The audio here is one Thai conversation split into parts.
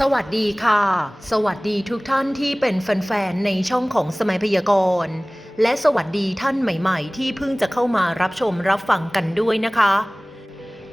สวัสดีค่ะ สวัสดีทุกท่านที่เป็นแฟนๆ ในช่องของสมัยพยากรณ์ และสวัสดีท่านใหม่ๆ ที่เพิ่งจะเข้ามารับชมรับฟังกันด้วยนะคะ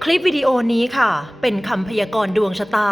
คลิปวิดีโอนี้ค่ะ เป็นคำพยากรณ์ดวงชะตา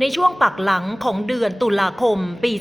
ในช่วงปักหลังของเดือนตุลาคมปี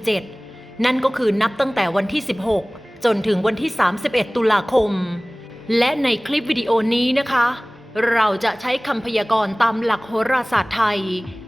2567 นั่นก็คือนับตั้งแต่วันที่ 16 จนถึงวันที่ 31 ตุลาคม และในคลิปวิดีโอนี้นะคะ เราจะใช้คำพยากรณ์ตามหลักโหราศาสตร์ไทย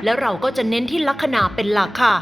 และเราก็จะเน้นที่ลัคนาเป็นหลักค่ะ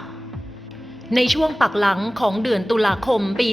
ในช่วงปักหลังของเดือนตุลาคมปี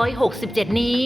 2567 นี้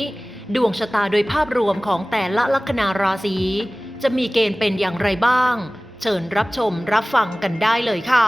ดวงชะตาโดยภาพรวมของแต่ละลัคนาราศีจะมีเกณฑ์เป็นอย่างไรบ้าง เชิญรับชมรับฟังกันได้เลยค่ะ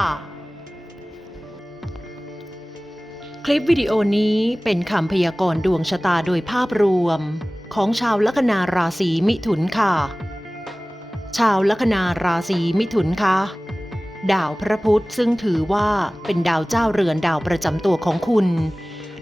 คลิปวิดีโอนี้เป็นคำพยากรณ์ดวงชะตาโดยภาพรวมของชาวลัคนาราศีมิถุนค่ะ ชาวลัคนาราศีมิถุนคะดาวพระพุธซึ่งถือว่าเป็นดาวเจ้าเรือนดาวประจำตัวของคุณ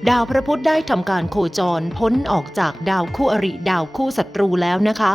ดาวพระพุธได้ทำการโคจรพ้นออกจากดาวคู่อริดาวคู่ศัตรูแล้วนะคะ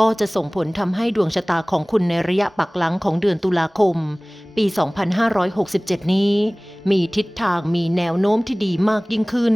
ก็จะส่งผลทำให้ดวงชะตาของคุณในระยะปักหลังของเดือนตุลาคม ปี 2567 นี้ มีทิศทางมีแนวโน้มที่ดีมากยิ่งขึ้น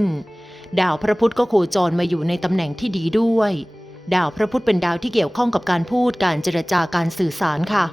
ดาวพระพุธก็โคจรมาอยู่ในตำแหน่งที่ดีด้วย ดาวพระพุธเป็นดาวที่เกี่ยวข้องกับการพูดการเจรจาการสื่อสารค่ะ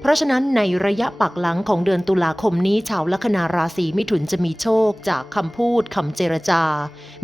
เพราะฉะนั้นในระยะปักหลังของเดือนตุลาคมนี้ ชาวลัคนาราศีมิถุนจะมีโชคจากคำพูดคำเจรจา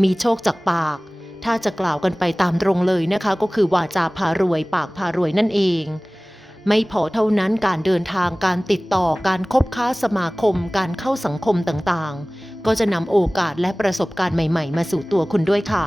มีโชคจากปาก ถ้าจะกล่าวกันไปตามตรงเลยนะคะ ก็คือวาจาพารวย ปากพารวยนั่นเอง ไม่พอเท่านั้นการเดินทางการติดต่อการคบค้าสมาคม การเข้าสังคมต่างๆ ก็จะนำโอกาสและประสบการณ์ใหม่ ๆ มาสู่ตัวคุณด้วยค่ะ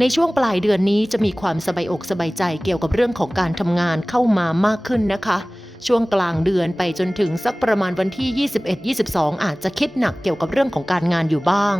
ในช่วงปลายเดือนนี้จะมีความสบายอกสบายใจเกี่ยวกับเรื่องของการทำงานเข้ามามากขึ้นนะคะ ช่วงกลางเดือนไปจนถึงสักประมาณวันที่ 21-22 อาจจะคิดหนักเกี่ยวกับเรื่องของการงานอยู่บ้าง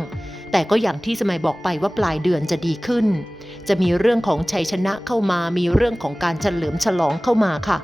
แต่ก็อย่างที่สมัยบอกไปว่าปลายเดือนจะดีขึ้น จะมีเรื่องของชัยชนะเข้ามา มีเรื่องของการเฉลิมฉลองเข้ามาค่ะ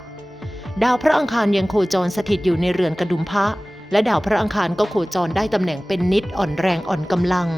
ดาวพระอังคารยังโคจรสถิตอยู่ในเรือนกระดุมพระและดาวพระอังคารก็โคจรได้ตำแหน่งเป็นนิดอ่อนแรงอ่อนกำลัง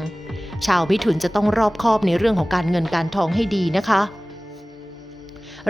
ชาวมิถุนจะต้องรอบคอบในเรื่องของการเงินการทองให้ดีนะคะ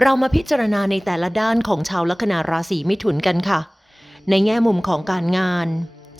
เรามาพิจารณาในแต่ละด้านของชาวลัคนาราศีมิถุนกันค่ะ ในแง่มุมของการงาน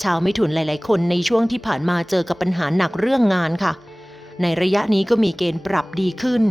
ชาวมิถุนหลาย ๆ คนในช่วงที่ผ่านมาเจอกับปัญหาหนักเรื่องงานค่ะ ในระยะนี้ก็มีเกณฑ์ปรับดีขึ้น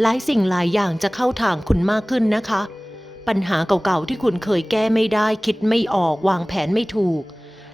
หลายสิ่งหลายอย่างจะเข้าทางคุณมากขึ้นนะคะ ปัญหาเก่าๆที่คุณเคยแก้ไม่ได้ คิดไม่ออกวางแผนไม่ถูก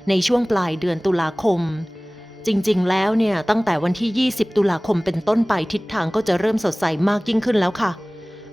ในช่วงปลายเดือนตุลาคม จริง ๆ แล้วเนี่ยตั้งแต่วันที่ 20 ตุลาคมเป็นต้นไปทิศทางก็จะเริ่มสดใสมากยิ่งขึ้นแล้วค่ะ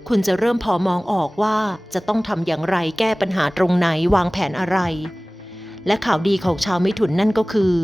คุณจะเริ่มพอมองออกว่าจะต้องทำอย่างไรแก้ปัญหาตรงไหนวางแผนอะไร และข่าวดีของชาวมิถุนนั่นก็คือ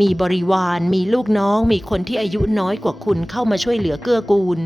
มีบริวารมีลูกน้อง มีคนที่อายุน้อยกว่าคุณเข้ามาช่วยเหลือเกื้อกูล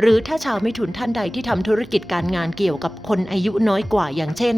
หรือถ้าชาวมิถุนท่านใดที่ทำธุรกิจการงานเกี่ยวกับคนอายุน้อยกว่าอย่างเช่น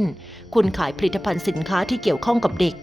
คุณขายผลิตภัณฑ์สินค้าที่เกี่ยวข้องกับเด็ก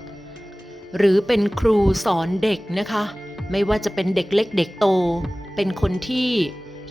หรือเป็นครูสอนเด็กนะคะ ไม่ว่าจะเป็นเด็กเล็กเด็กโต เป็นคนที่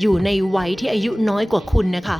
อยู่ในวัยที่อายุน้อยกว่าคุณนะคะ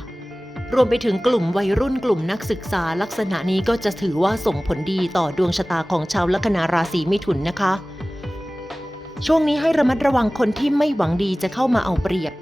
รวมไปถึงกลุ่มวัยรุ่นกลุ่มนักศึกษาลักษณะนี้ก็จะถือว่าส่งผลดีต่อดวงชะตาของชาวลัคนาราศีมิถุนนะคะ ช่วงนี้ให้ระมัดระวังคนที่ไม่หวังดีจะเข้ามาเอาเปรียบ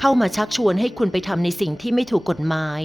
เข้ามาชักชวนให้คุณไปทำในสิ่งที่ไม่ถูกกฎหมาย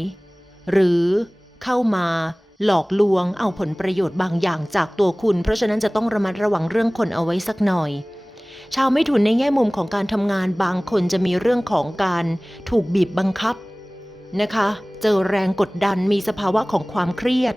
หรือเข้ามา หลอกลวงเอาผลประโยชน์บางอย่างจากตัวคุณ เพราะฉะนั้นจะต้องระมัดระวังเรื่องคนเอาไว้สักหน่อย ชาวไม่ถุนในแง่มุมของการทำงานบางคนจะมีเรื่องของการถูกบีบบังคับนะคะ เจอแรงกดดันมีสภาวะของความเครียด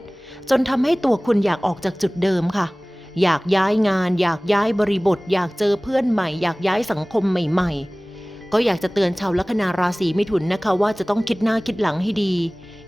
จนทำให้ตัวคุณอยากออกจากจุดเดิมค่ะ อยากย้ายงาน อยากย้ายบริบท อยากเจอเพื่อนใหม่ อยากย้ายสังคมใหม่ ๆ ก็อยากจะเตือนชาวลัคนาราศีมิถุนนะคะว่าจะต้องคิดหน้าคิดหลังให้ดี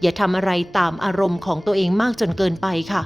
อย่าทำอะไรตามอารมณ์ของตัวเองมากจนเกินไปค่ะ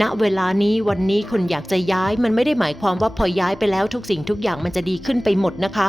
ณเวลานี้วันนี้คุณอยากจะย้ายมันไม่ได้หมายความว่าพอย้ายไปแล้วทุกสิ่งทุกอย่างมันจะดีขึ้นไปหมดนะคะ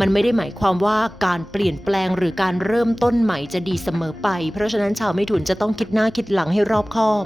มันไม่ได้หมายความว่าการเปลี่ยนแปลงหรือการเริ่มต้นใหม่จะดีเสมอไป เพราะฉะนั้นชาวไม่ถุนจะต้องคิดหน้าคิดหลังให้รอบคอบ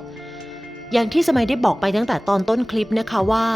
อย่างที่สมัยได้บอกไปตั้งแต่ตอนต้นคลิปนะคะว่า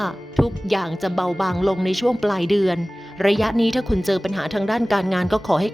ทุกอย่างจะเบาบางลงในช่วงปลายเดือน ระยะนี้ถ้าคุณเจอปัญหาทางด้านการงานก็ขอให้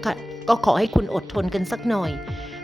ก็ขอให้คุณอดทนกันสักหน่อย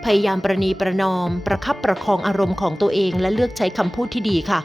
พยายามประนีประนอม ประคับประคองอารมณ์ของตัวเองและเลือกใช้คำพูดที่ดีค่ะ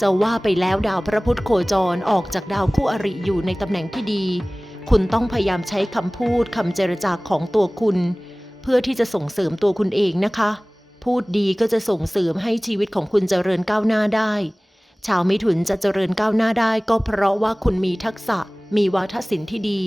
จะว่าไปแล้วดาวพระพุธโคจรออกจากดาวคู่อริอยู่ในตำแหน่งที่ดี คุณต้องพยายามใช้คำพูดคำเจรจาของตัวคุณ เพื่อที่จะส่งเสริมตัวคุณเองนะคะ พูดดีก็จะส่งเสริมให้ชีวิตของคุณเจริญก้าวหน้าได้ ชาวมิถุนจะเจริญก้าวหน้าได้ ก็เพราะว่าคุณมีทักษะ มีวาทศิลป์ที่ดี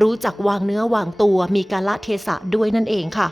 รู้จักวางเนื้อวางตัวมีการละเทศะด้วยนั่นเองค่ะ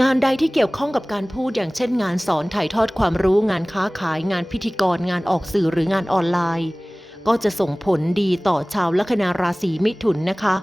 งานใดที่เกี่ยวข้องกับการพูดอย่างเช่นงานสอนถ่ายทอดความรู้งานค้าขาย งานพิธีกร งานออกสื่อหรืองานออนไลน์ ก็จะส่งผลดีต่อชาวลัคนาราศีมิถุนนะคะ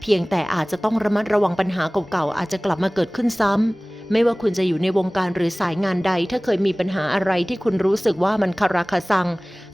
เพียงแต่อาจจะต้องระมัดระวังปัญหาเก่าๆอาจจะกลับมาเกิดขึ้นซ้ำไม่ว่าคุณจะอยู่ในวงการหรือสายงานใด ถ้าเคยมีปัญหาอะไรที่คุณรู้สึกว่ามันคาราคาซัง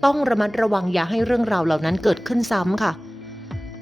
ต้องระมัดระวังอย่าให้เรื่องราวเหล่านั้นเกิดขึ้นซ้ำค่ะ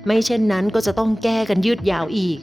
ไม่เช่นนั้นก็จะต้องแก้กันยืดยาวอีก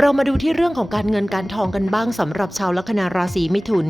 เรามาดูที่เรื่องของการเงินการทองกันบ้างสำหรับชาวลัคนาราศีมิถุน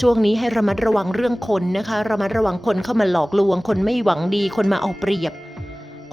ช่วงนี้ให้ระมัดระวังเรื่องคนนะคะ ระมัดระวังคนเข้ามาหลอกลวง คนไม่หวังดี คนมาเอาเปรียบ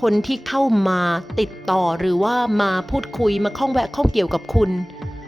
คนที่เข้ามาติดต่อหรือว่ามาพูดคุยมาข้องแวะข้องเกี่ยวกับคุณ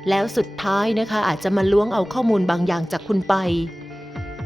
แล้วสุดท้ายนะคะอาจจะมาล้วงเอาข้อมูลบางอย่างจากคุณไป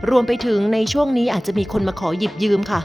รวมไปถึงในช่วงนี้อาจจะมีคนมาขอหยิบยืมค่ะ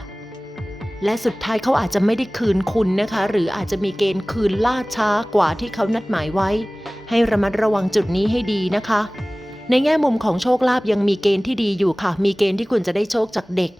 และสุดท้ายเขาอาจจะไม่ได้คืนคุณนะคะ หรืออาจจะมีเกณฑ์คืนล่าช้ากว่าที่เขานัดหมายไว้ ให้ระมัดระวังจุดนี้ให้ดีนะคะ ในแง่มุมของโชคลาภยังมีเกณฑ์ที่ดีอยู่ค่ะ มีเกณฑ์ที่คุณจะได้โชคจากเด็ก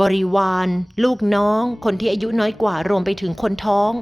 บริวาร ลูกน้อง คนที่อายุน้อยกว่ารวมไปถึงคนท้อง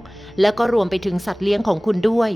แล้วก็รวมไปถึงสัตว์เลี้ยงของคุณด้วย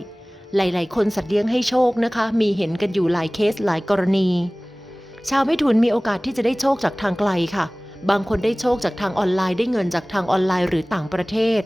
หลาย ๆ คนสัตว์เลี้ยงให้โชคนะคะ มีเห็นกันอยู่หลายเคสหลายกรณี ชาวมิถุนมีโอกาสที่จะได้โชคจากทางไกลค่ะ บางคนได้โชคจากทางออนไลน์ได้เงินจากทางออนไลน์หรือต่างประเทศ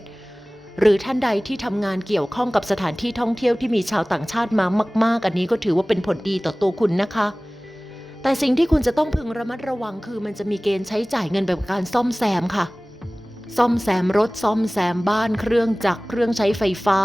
หรือท่านใดที่ทำงานเกี่ยวข้องกับสถานที่ท่องเที่ยวที่มีชาวต่างชาติมามาก ๆ อันนี้ก็ถือว่าเป็นผลดีต่อตัวคุณนะคะ แต่สิ่งที่คุณจะต้องพึงระมัดระวังคือมันจะมีเกณฑ์ใช้จ่ายเงินแบบการซ่อมแซมค่ะ ซ่อมแซมรถซ่อมแซมบ้านเครื่องจักรเครื่องใช้ไฟฟ้า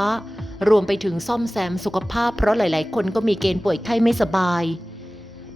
รวมไปถึงซ่อมแซมสุขภาพ เพราะหลาย ๆ คนก็มีเกณฑ์ป่วยไข้ไม่สบาย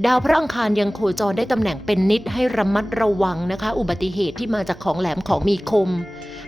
ดาวพระอังคารยังโคจรได้ตำแหน่งเป็นนิดให้ระมัดระวังนะคะ อุบัติเหตุที่มาจากของแหลมของมีคม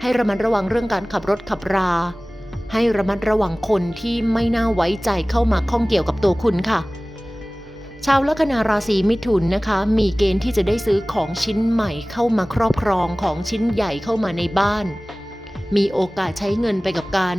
ให้ระมัดระวังเรื่องการขับรถขับรา ให้ระมัดระวังคนที่ไม่น่าไว้ใจเข้ามาข้องเกี่ยวกับตัวคุณค่ะ ชาวลัคนาราศีมิถุนนะคะ มีเกณฑ์ที่จะได้ซื้อของชิ้นใหม่เข้ามาครอบครองของชิ้นใหญ่เข้ามาในบ้าน มีโอกาสใช้เงินไปกับการ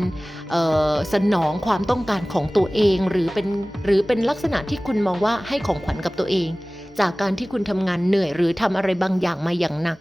สนองความต้องการของตัวเอง หรือเป็นหรือเป็นลักษณะที่คุณมองว่าให้ของขวัญกับตัวเอง จากการที่คุณทำงานเหนื่อย หรือทำอะไรบางอย่างมาอย่างหนัก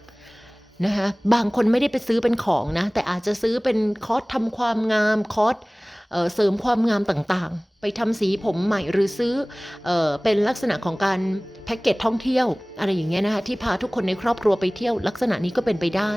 นะคะบางคนไม่ได้ไปซื้อเป็นของนะ แต่อาจจะซื้อเป็นคอร์สทำความงามคอร์สเอ่อเสริมความงามต่างๆ ไปทำสีผมใหม่หรือซื้อเออเป็นลักษณะของการแพ็กเกจท่องเที่ยว อะไรอย่างเงี้ยนะคะที่พาทุกคนในครอบครัวไปเที่ยวลักษณะนี้ก็เป็นไปได้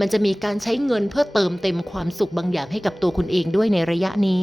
มันจะมีการใช้เงินเพื่อเติมเต็มความสุขบางอย่างให้กับตัวคุณเองด้วยในระยะนี้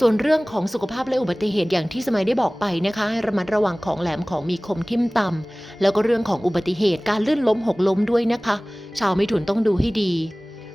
ส่วนเรื่องของสุขภาพและอุบัติเหตุอย่างที่สมัยได้บอกไปนะคะให้ระมัดระวังของแหลมของมีคมทิ่มต่ำแล้วก็เรื่องของอุบัติเหตุการลื่นล้มหกล้มด้วยนะคะ ชาวมิถุนต้องดูให้ดี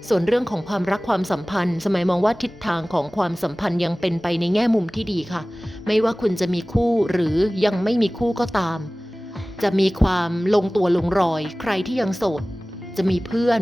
ส่วนเรื่องของความรักความสัมพันธ์ สมัยมองว่าทิศทางของความสัมพันธ์ยังเป็นไปในแง่มุมที่ดีค่ะ ไม่ว่าคุณจะมีคู่หรือยังไม่มีคู่ก็ตาม จะมีความลงตัวลงรอย ใครที่ยังโสด จะมีเพื่อน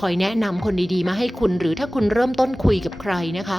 คอยแนะนำคนดีๆ มาให้คุณ หรือถ้าคุณเริ่มต้นคุยกับใครนะคะ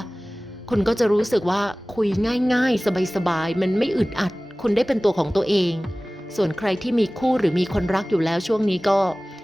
คุณก็จะรู้สึกว่าคุยง่าย ๆ สบายๆมันไม่อึดอัด คุณได้เป็นตัวของตัวเอง ส่วนใครที่มีคู่หรือมีคนรักอยู่แล้วช่วงนี้ก็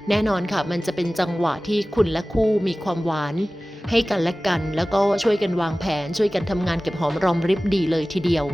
แน่นอนค่ะ มันจะเป็นจังหวะที่คุณและคู่มีความหวาน ให้กันและกัน แล้วก็ช่วยกันวางแผน ช่วยกันทำงานเก็บหอมรอมริบดีเลยทีเดียว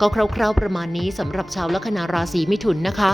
ก็คร่าวๆประมาณนี้สำหรับชาวลัคนาราศีมิถุนนะคะ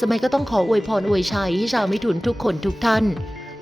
สมัยก็ต้องขออวยพรอวยชัยให้ชาวมิถุนทุกคนทุกท่าน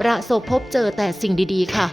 ประสบพบเจอแต่สิ่งดีๆ ค่ะ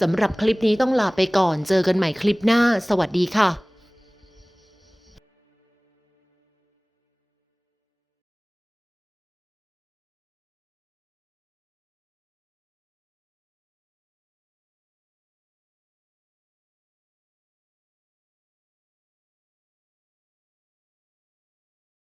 สำหรับคลิปนี้ต้องลาไปก่อน เจอกันใหม่คลิปหน้า สวัสดีค่ะ